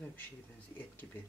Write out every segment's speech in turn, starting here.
Baksana bir şeye benziyor. Et gibi.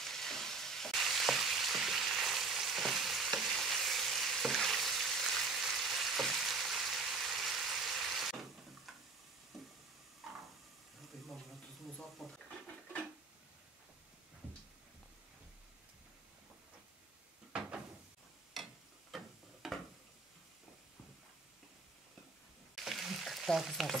Daha kızarsın.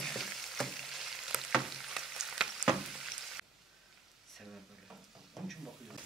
Sever böyle. Onun için bakıyorum.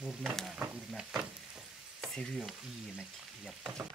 Gurme yani gurme. Seviyor iyi yemek yapmayı.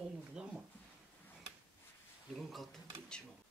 olmadı ama limon kattığı için oldu.